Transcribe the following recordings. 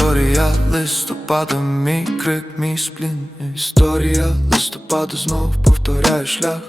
Історія листопада, мій крик, мій сплін. Історія листопада знов повторяє шлях.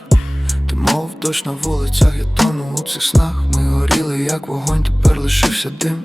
Ти мов дощ на вулицях, я тону у цих снах. Ми горіли, як вогонь, тепер лишився дим.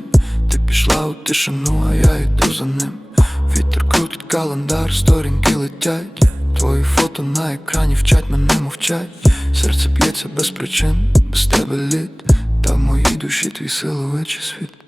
Ти пішла у тишину, а я йду за ним. Вітер крутить календар, сторінки летять. Твої фото на екрані вчать мене мовчать. Серце б'ється без причин, без тебе лід. Та в моїй душі твій силовичий світ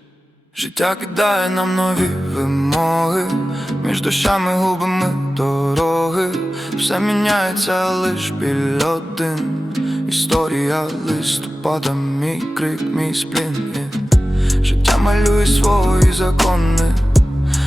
Життя кидає нам нові вимоги, між дощами губами дороги, все міняється лиш біль один. Історія листопада, мій крик, мій сплін. Життя малює свої закони.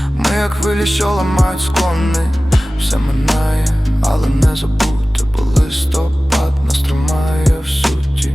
Ми як хвилі, що ламають склони. Все минає, але не забути, бо листопад нас тримає в суті.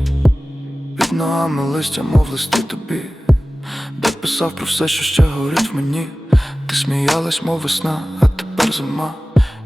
Під ногами листя, мов листи тобі писав про все, що ще горить в мені. Ти сміялась, мов весна, а тепер зима.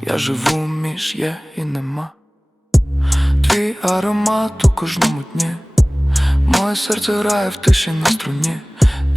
Я живу між є і нема. Твій аромат у кожному дні. Моє серце грає в тиші на струні.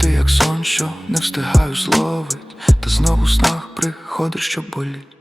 Ти як сон, що не встигаю зловить. Та знову в снах приходиш, що болить.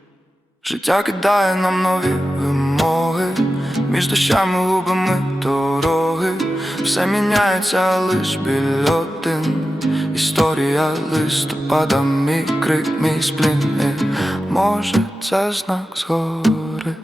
Життя кидає нам нові вимоги, між дощами губами дороги, все міняється лиш біль один. Історія листопада, мій крик, мій сплін. Може, це знак згори,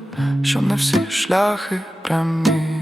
що не всі шляхи прямі.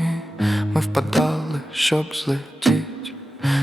Ми впадали, щоб злетіть,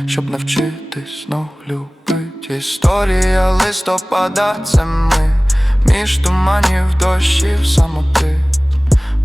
щоб навчитись знов любить. Історія листопада, це ми. Між туманів дощів самоти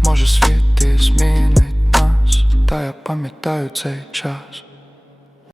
Може світ і змінить нас, та я пам'ятаю цей час